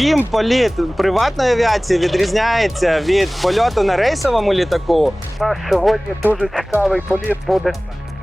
чим політ приватної авіації відрізняється від польоту на рейсовому літаку? У нас сьогодні дуже цікавий політ буде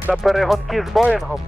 на перегонки з Боїнгом.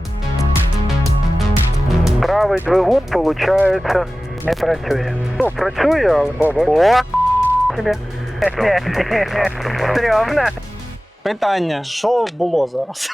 Правий двигун, виходить, не працює. Ну, працює, але. О! Стрьомно. Питання. Що було зараз?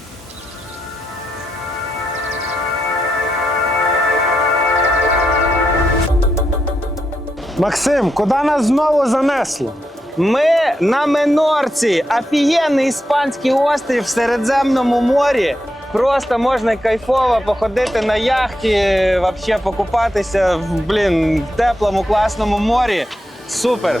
Максим, куди нас знову занесло? Ми на Менорці, офігенний іспанський острів в Середземному морі. Просто можна кайфово походити на яхті, вообще покупатися в блін, в теплому, класному морі. Супер.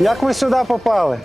Як ви сюди попали?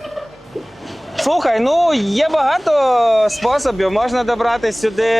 Слухай, ну є багато способів. Можна добратися сюди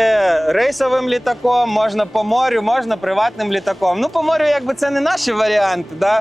рейсовим літаком, можна по морю, можна приватним літаком. Ну, по морю, якби це не наші варіанти, да?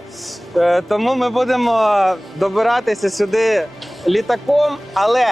Е, тому ми будемо добиратися сюди літаком, але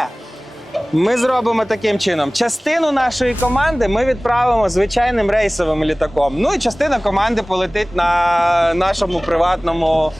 ми зробимо таким чином: частину нашої команди ми відправимо звичайним рейсовим літаком. Ну і частина команди полетить на нашому приватному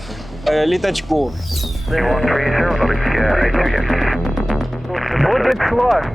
е, літачку. Будет сложно.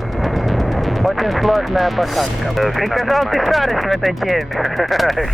Очень сложная посадка. Ты сказал, ты шаришь в этой теме.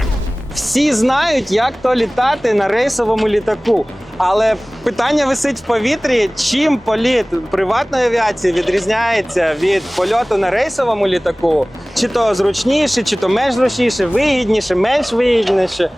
Всі знають, як то літати на рейсовому літаку. Але питання висить в повітрі, чим політ приватної авіації відрізняється від польоту на рейсовому літаку, чи то зручніше, чи то менш зручніше, вигідніше, менш вигідніше.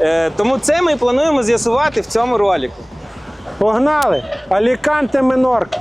Е, тому це ми і плануємо з'ясувати в цьому ролику. Погнали! Аліканте Менорка.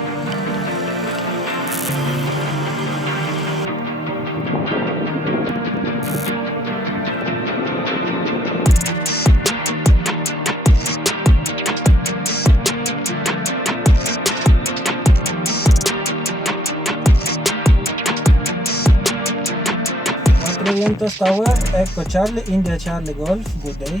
Tower, Echo Charlie, India Charlie Golf, good day.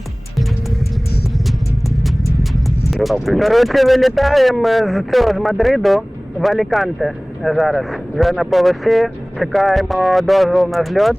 Коротше, вилітаємо з цього з Мадриду в Аліканте зараз. Вже на полосі. Чекаємо дозвол на зльот.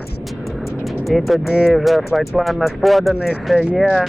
І тоді вже флайтплан нас поданий, все є.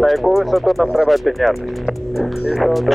На яку висоту нам треба підняти?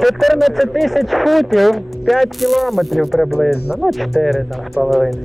14 тисяч футів, 5 кілометрів приблизно. Ну, 4 там з половиною.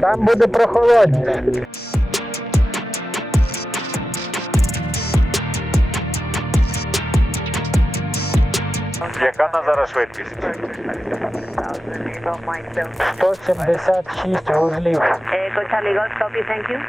Там буде прохолодніше. Яка на зараз швидкість? 176 вузлів. You.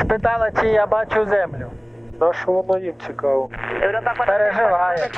Спитала, чи я бачу землю. На що воно їм цікаво? Переживає.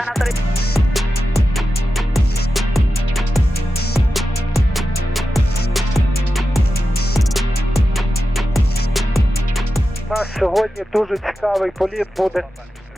У нас сьогодні дуже цікавий політ буде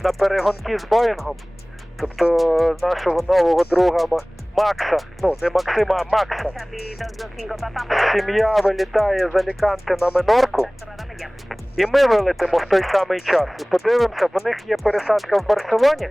на перегонки з Боїнгом. Тобто нашого нового друга Макса, ну не Максима, а Макса. Charlie 225, Papa. Сім'я вилітає з Аліканте на Менорку, і ми вилетимо в той самий час. І подивимося, в них є пересадка в Барселоні,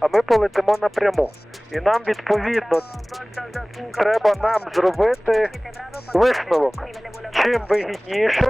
а ми полетимо напряму. І нам відповідно треба нам зробити висновок. Чим вигідніше,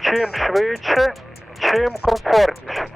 чим швидше, чим комфортніше.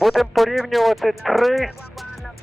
Будемо порівнювати три,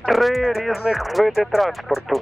три різних види транспорту.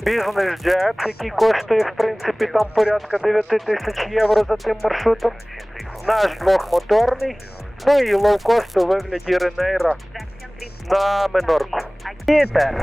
Бізнес-джет, який коштує в принципі там порядка 9 тисяч євро за тим маршрутом. Наш двохмоторний, ну і лоукост у вигляді Ренейра на Менорку. Питер,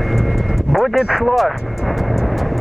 буде сложно.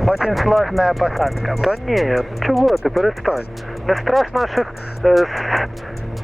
Очень сложная посадка. Та ні, чого ти перестань. Не страш наших е,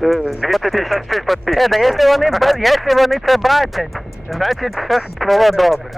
256 підписчиків. Еда, якщо вони, ба- якщо вони це бачать, Значить, все було добре.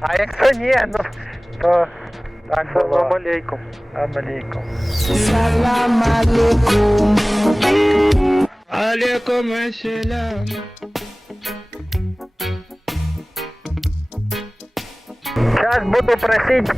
А якщо ні, ну то так було. Амалейкум. Амалейкум. Сейчас буду просить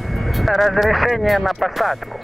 разрешение на посадку.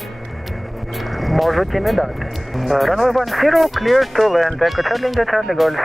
Можете не дати. Runway 10, clear to land. Echo Charlie, India, Charlie Golf.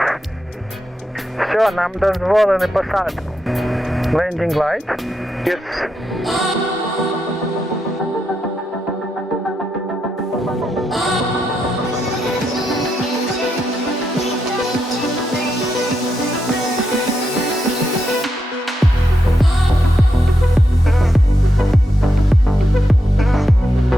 Все, нам дозволено посадку. Landing light. Yes.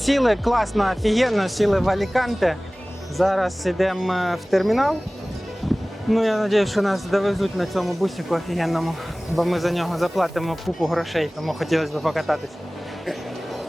Сіли класно, офігенно, сіли в Аліканте. Зараз йдемо е, в термінал. Ну, я сподіваюся, що нас довезуть на цьому бусику офігенному, бо ми за нього заплатимо купу грошей, тому хотілося б покататися.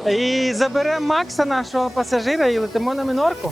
І заберемо Макса, нашого пасажира, і летимо на мінорку.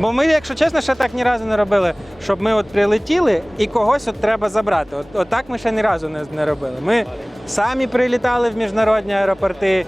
Бо ми, якщо чесно, ще так ні разу не робили, щоб ми от прилетіли і когось от треба забрати. От, от так ми ще ні разу не, не робили. Ми самі прилітали в міжнародні аеропорти,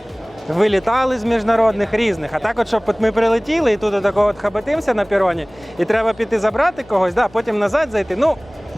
вилітали з міжнародних різних. А так, от, щоб от ми прилетіли і тут отако от хабатимося на пероні, і треба піти забрати когось, да, потім назад зайти. Ну,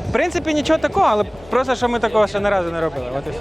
в принципі, нічого такого, але просто що ми такого ще ні разу не робили. От і все.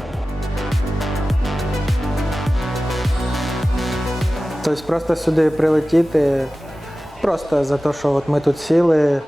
Тобто просто сюди прилетіти, просто за те, що от ми тут сіли,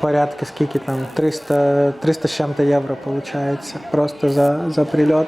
порядки скільки там, 300, 300 з чим-то євро виходить, просто за, за прильот.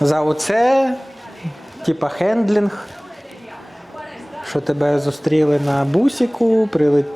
За оце, типа хендлінг, що тебе зустріли на бусіку,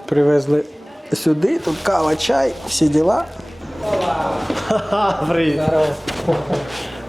привезли сюди, тут кава, чай, всі діла. Привіт.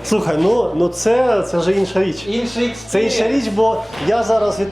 Слухай, ну, ну це, це вже інша річ. Інший Це інша річ, бо я зараз від...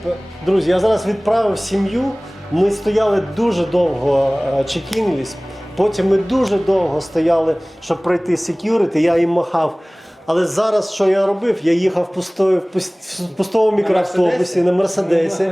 друзі, я зараз відправив сім'ю. Ми стояли дуже довго е, чекінліс. Потім ми дуже довго стояли, щоб пройти security, я їм махав. Але зараз що я робив? Я їхав пустою, в пуст- в пустому мікроавтобусі на Мерседесі.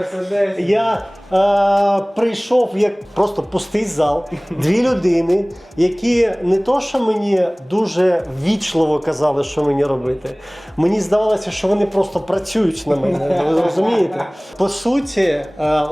Я е, прийшов як просто пустий зал, дві людини, які не то, що мені дуже вічливо казали, що мені робити. Мені здавалося, що вони просто працюють на мене. Ви розумієте? По суті, е,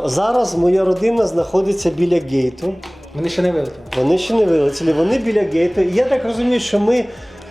зараз моя родина знаходиться біля гейту. Вони ще не вилетіли. Вони ще не вилетіли, вони біля гейту. І я так розумію, що ми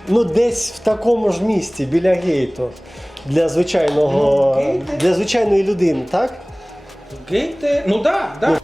ну, десь в такому ж місці, біля гейту. Для звичайного Ну, гейти- для звичайної людини, так? Гейти, ну так, да,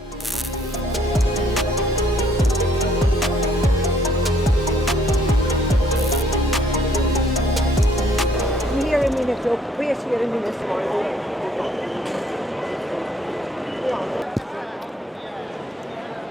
minute, smile.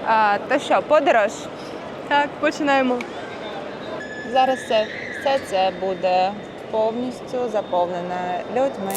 А, то що, подорож? Так, починаємо. Зараз це, все це буде повністю заповнене людьми.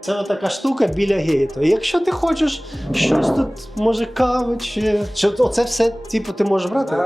Це така штука біля гейту. Якщо ти хочеш щось тут, може кави чи. чи оце все, типу, ти можеш брати?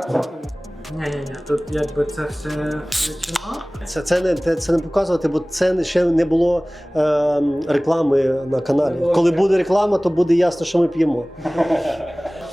Ні, ні, ні, тут якби це все включено. Це, це, не, це, це не показувати, бо це ще не було е, реклами на каналі. Коли буде реклама, то буде ясно, що ми п'ємо.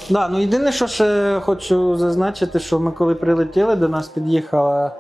Да, ну єдине, що ще хочу зазначити, що ми коли прилетіли, до нас під'їхала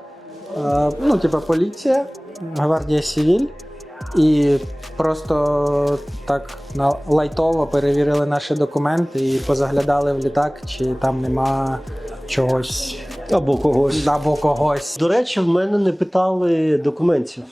е, ну, типа поліція, гвардія Сівіль, і просто так на лайтово перевірили наші документи і позаглядали в літак, чи там нема чогось Або когось. або когось. До речі, в мене не питали документів.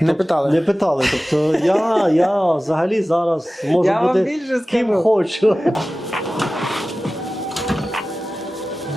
Не питали. Не питали. Тобто я, я взагалі зараз можу Я вам бути більше ким скажу. хочу.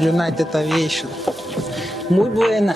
United Aviation. Muy buena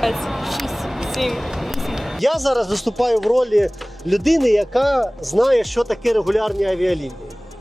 5, 6, 7, 8. Я зараз виступаю в ролі людини, яка знає, що таке регулярні авіалінії.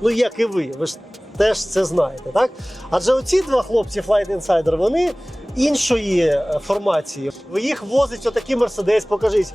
Ну, як і ви, ви ж теж це знаєте, так? Адже оці два хлопці Flight Insider, вони іншої е, формації. Ви їх возить отакий мерседес, покажіть.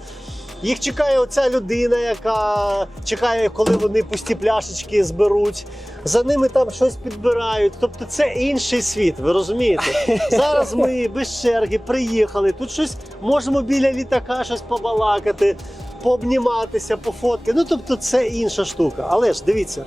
Їх чекає оця людина, яка чекає, коли вони пусті пляшечки зберуть. За ними там щось підбирають. Тобто це інший світ, ви розумієте? Зараз ми без черги приїхали. Тут щось можемо біля літака щось побалакати, пообніматися, пофоткати. Ну тобто це інша штука. Але ж дивіться,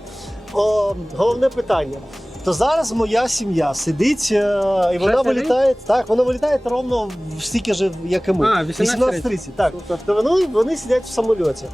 о, головне питання. То зараз моя сім'я сидить е, і вона сидить? вилітає. Так, вона вилітає ровно в стільки ж, як і ми. А, 18:30. 18.30, так. То вони, вони сидять в самольоті.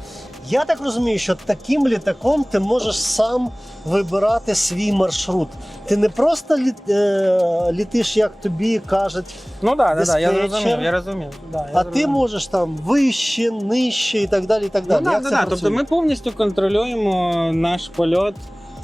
Я так розумію, що таким літаком ти можеш сам вибирати свій маршрут. Ти не просто лі, е, літиш, як тобі кажуть, Ну так, да, да, я Диспетчер. зрозумів, я розумів. Да, я а ти зрозумів. можеш там вище, нижче і так далі. І так Ну, далі. да, Як да, це да. працює? Тобто ми повністю контролюємо наш польот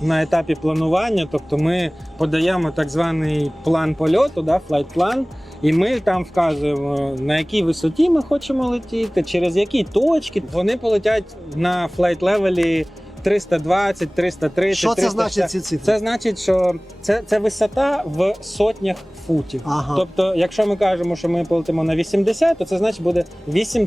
на етапі планування. Тобто ми подаємо так званий план польоту, да, флайт-план, і ми там вказуємо, на якій висоті ми хочемо летіти, через які точки. Вони полетять на флайт-левелі 320, 330, Що це 360. значить ці цифри? Це значить, що це, це висота в сотнях футів. Ага. Тобто, якщо ми кажемо, що ми полетимо на 80, то це значить буде 8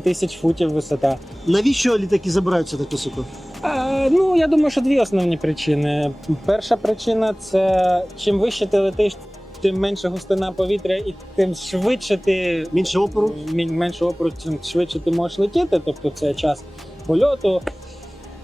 тисяч футів висота. Навіщо літаки забираються так високо? Е, ну, я думаю, що дві основні причини. Перша причина це чим вище ти летиш, тим менше густина повітря, і тим швидше ти Менше опору? мін- менше опору, тим швидше ти можеш летіти, тобто це час польоту.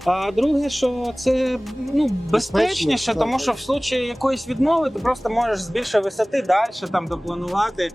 А друге, що це ну, безпечніше, тому що в случаї якоїсь відмови ти просто можеш з більшої висоти далі там допланувати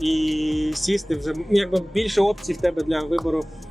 і сісти вже якби більше опцій в тебе для вибору е,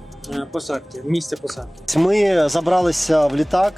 посадки, місця посадки. Ми забралися в літак,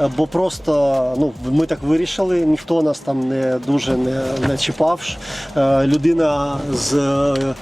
е, бо просто ну, ми так вирішили, ніхто нас там не дуже не, не чіпав. Е, Людина з е,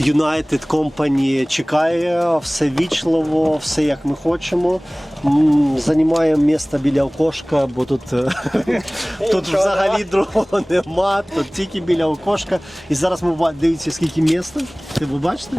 United Company чекає, все вічливо, все як ми хочемо. Займаємо місце біля окошка, бо тут, е, тут взагалі другого нема, тут тільки біля окошка. І зараз ми дивіться, скільки місця. Ти ви бачите?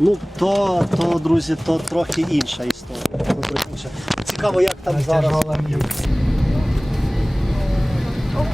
Ну, то, то, друзі, то трохи інша історія. То трохи інша. Цікаво, як там зараз.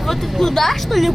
Вот туда, что ли?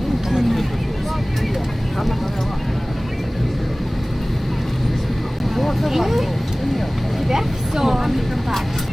Теперь все.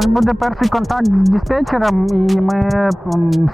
Зараз буде перший контакт з диспетчером, і ми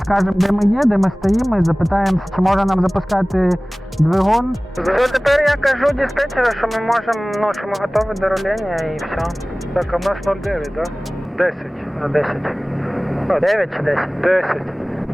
скажемо, де ми є, де ми стоїмо, і запитаємо, чи може нам запускати двигун. тепер я кажу диспетчеру, що ми можемо, ну, що ми готові до рулення і все. Так, а в нас 09, так? 10. А 10. 9 чи 10? 10.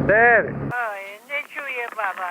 9. Ой, не чує баба.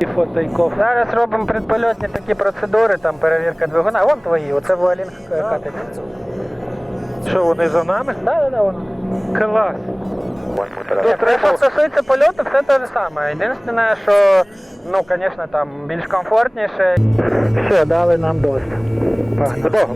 І фотойков. Зараз робимо предпольотні такі процедури, там перевірка двигуна. Вон твої, оце вуалінг катить. Що, вони за нами? Так, так, так, воно. Клас. Те, що стосується польоту, все те ж саме. Єдине, що, ну, звісно, там більш комфортніше. Все, дали нам дост. Додого.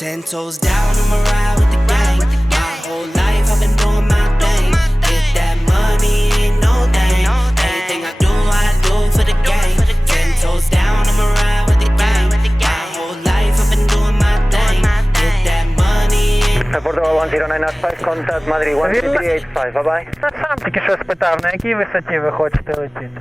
Ten toes down, I'ma ride with the gang. My whole life I've been doing my thing. Get that money, ain't no thing. Anything I do, I do for the gang. Ten toes down, I'ma ride with the gang. My whole life I've been doing my thing. Get that money, ain't Бордова 10995, контакт Мадрид 13385, бай-бай. Сам тільки що спитав, на якій висоті ви хочете летіти.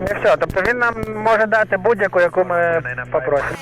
І все, тобто він нам може дати будь-яку, яку ми попросимо.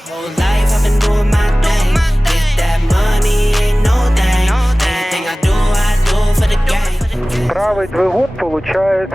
Правий двигун, виходить,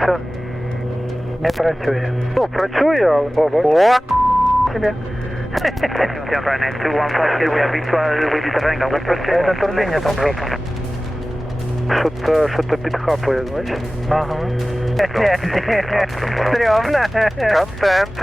не працює. Ну, працює, але... О! Себе. Это турбиня там жопа. Что-то, что-то підхапує, значить. Ага. Стрёмно. Контент.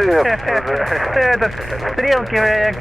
Это, стрелки, як...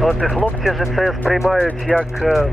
От хлопці ж це сприймають як е,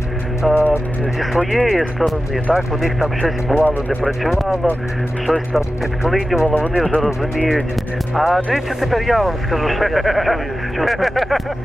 е, зі своєї сторони, так у них там щось бувало не працювало, щось там підклинювало, вони вже розуміють. А дивіться, тепер я вам скажу, що я чую.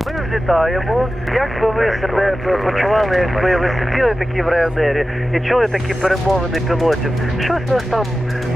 Ми злітаємо. Як би ви себе почували, якби ви сиділи такі в районері і чули такі перемовини пілотів? Щось у нас там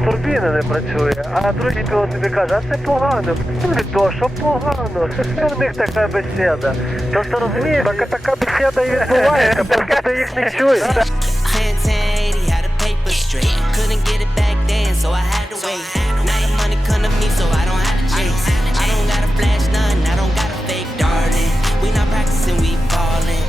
турбіна не працює, а другий пілот тобі каже, а це погано. Ну то, що погано. Ну, в них така бесіда. Тобто розумієш, така, така бесіда і відбувається, просто ти їх не чуєш. 10, 1080, had the paper straight. Couldn't get it back then, so I had to wait. Now the money come to me, so I don't have to chase. I don't gotta flash none, I don't gotta fake, darling. We not practicing, we falling.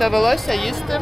Довелося їсти.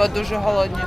Бо дуже голодні.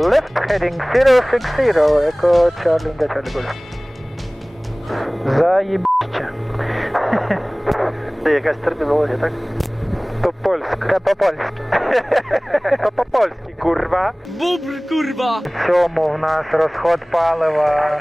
Left heading 060, Echo Charlie India Charlie Golf. Заєбіще. Це якась термінологія, так? То польська. Це курва. Бубр, курва. В цьому в нас розход палива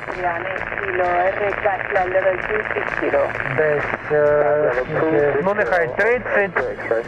Kilo R4 level 2 kilo. десь, е, скільки? ну нехай 30,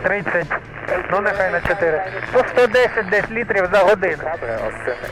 30, ну нехай на 4. Ну 110 десь літрів за годину.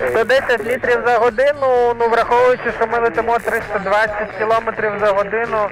110 літрів за годину, ну враховуючи, що ми летимо 320 кілометрів за годину,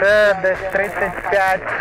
це десь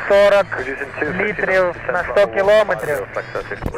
35-40 літрів на 100 кілометрів.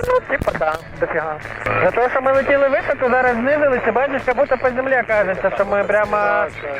Ну, типа, да, дофіга. За те, що ми летіли високо, зараз знизилися, бачиш, як будто по землі кажеться, що ми прямо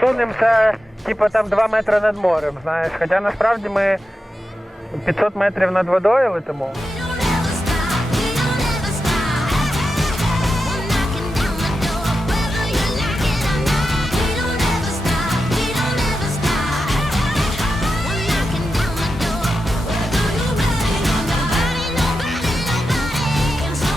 сунемося, типу там 2 метри над морем, знаєш. Хоча насправді ми 500 метрів над водою летимо.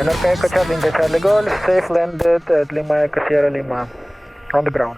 Menorca Echo Charlie India Charlie Golf, safe landed at Lima Eco Sierra Lima. On the ground.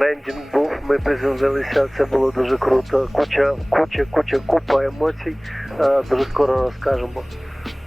Лендінг був, ми приземлилися, це було дуже круто. Куча, куча, куча, купа емоцій. Е, Дуже скоро розкажемо.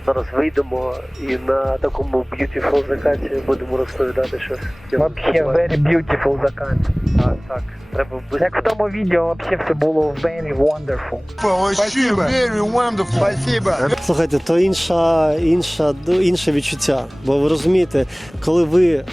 Зараз вийдемо і на такому beautiful закаті будемо розповідати щось. Вообще very beautiful закат. Так, так. Треба Як в тому відео вообще все було very wonderful. Слухайте, то інша, інша, ну, інше відчуття. Бо ви розумієте, коли ви е,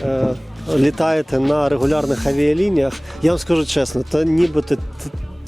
літаєте на регулярних авіалініях, я вам скажу чесно, то нібито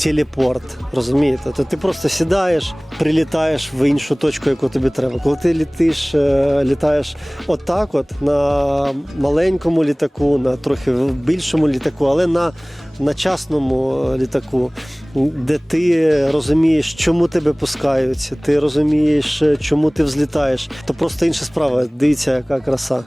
телепорт, розумієте? То ти просто сідаєш, прилітаєш в іншу точку, яку тобі треба. Коли ти літиш, е, літаєш отак, от на маленькому літаку, на трохи більшому літаку, але на, на частному е, літаку, де ти розумієш, чому тебе пускають, ти розумієш, е, чому ти взлітаєш, то просто інша справа. Дивіться, яка краса.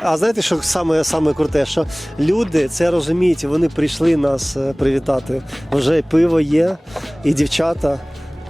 А знаєте, що саме, саме круте, що люди це розуміють, вони прийшли нас е, привітати. Вже пиво є, і дівчата,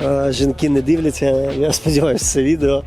е, жінки не дивляться. Я сподіваюся, це відео.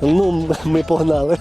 Ну, ми погнали.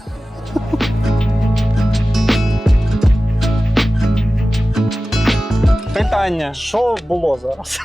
Питання. Що було зараз?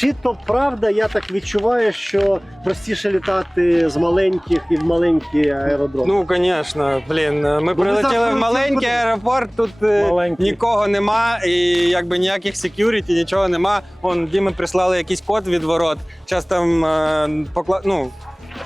Чи то правда, я так відчуваю, що простіше літати з маленьких і в маленькі аеродроми. Ну, звісно, блін. Ми прилетіли в маленький аеропорт, тут е, Маленький. нікого нема, і якби ніяких секюріті, нічого нема. Вон Діми прислали якийсь код від ворот. Зараз там е, покла... ну,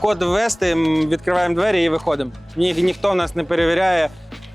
код ввести, відкриваємо двері і виходимо. Ні, ніхто нас не перевіряє.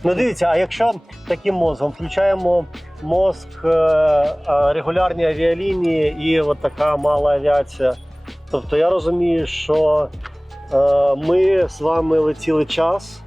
Ну дивіться, а якщо таким мозгом включаємо мозк, е, е, регулярні авіалінії і от така мала авіація. Тобто я розумію, що е, ми з вами летіли час.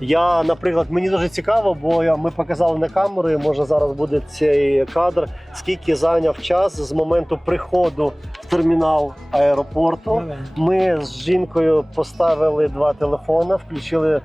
Я, наприклад, мені дуже цікаво, бо ми показали на камеру, і може зараз буде цей кадр, скільки зайняв час з моменту приходу в термінал аеропорту. Ми з жінкою поставили два телефони, включили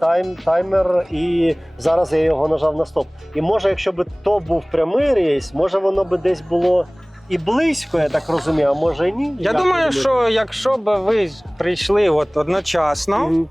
тайм, таймер, і зараз я його нажав на стоп. І може, якщо б то був прямий рейс, може воно би десь було і близько, я так розумію, а може і ні. Я Як думаю, що якщо б ви прийшли от одночасно, Мгм.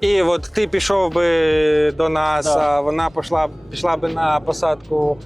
і от ти пішов би до нас, Да. а вона пішла, пішла би на посадку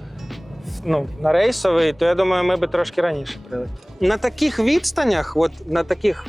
ну, на рейсовий, то я думаю, ми би трошки раніше прилетіли. На таких відстанях, от на таких,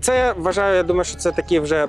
це я вважаю, я думаю, що це такі вже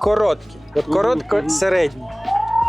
короткі, от коротко середні.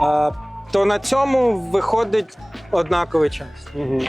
А, то на цьому виходить однаковий час.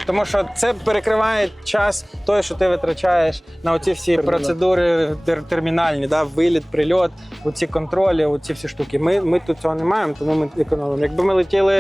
Тому що це перекриває час той, що ти витрачаєш на оці всі Термінал. процедури тер- термінальні, да, виліт, прильот, оці контролі, оці всі штуки. Ми, ми тут цього не маємо, тому ми економимо. Якби ми летіли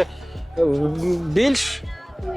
е, більш,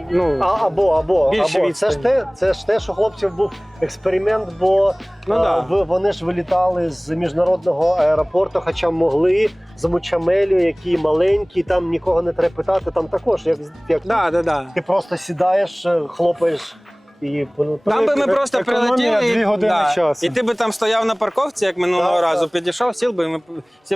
ну, А, або, або, Більше або. Це ж те, це ж те, що хлопців був експеримент, бо Ну а, да. ви- вони ж вилітали з міжнародного аеропорту, хоча могли з Мучамелю, який маленький, там нікого не треба питати, там також, як, як да, да, да. ти просто сідаєш, е, хлопаєш і ну, Там би ми просто економія прилетіли. дві години часу. І ти би там стояв на парковці, як минулого Так, разу, так. підійшов, сів би, і ми п- всі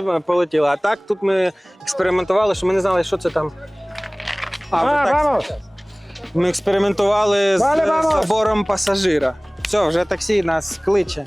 б полетіли. А так тут ми експериментували, що ми не знали, що це там. А, А, так! Ми експериментували з набором вамос! забором пасажира. Все, вже таксі нас кличе.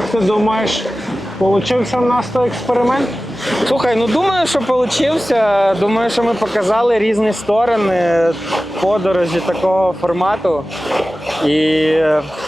Як ти думаєш, получився в нас той експеримент? Слухай, ну думаю, що получився. Думаю, що ми показали різні сторони подорожі такого формату. І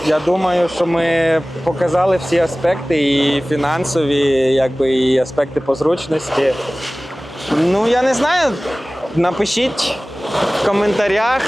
я думаю, що ми показали всі аспекти, і фінансові, якби і аспекти по зручності. Ну, я не знаю. Напишіть в коментарях,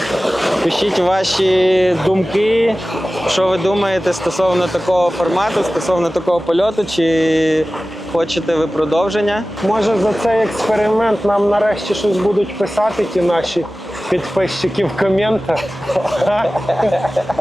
пишіть ваші думки, що ви думаєте стосовно такого формату, стосовно такого польоту, чи хочете ви продовження. Може за цей експеримент нам нарешті щось будуть писати ті наші підписчики в коментах. А?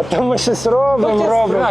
То ми щось робимо, робимо.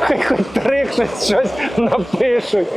Хай хоч три хтось щось напишуть.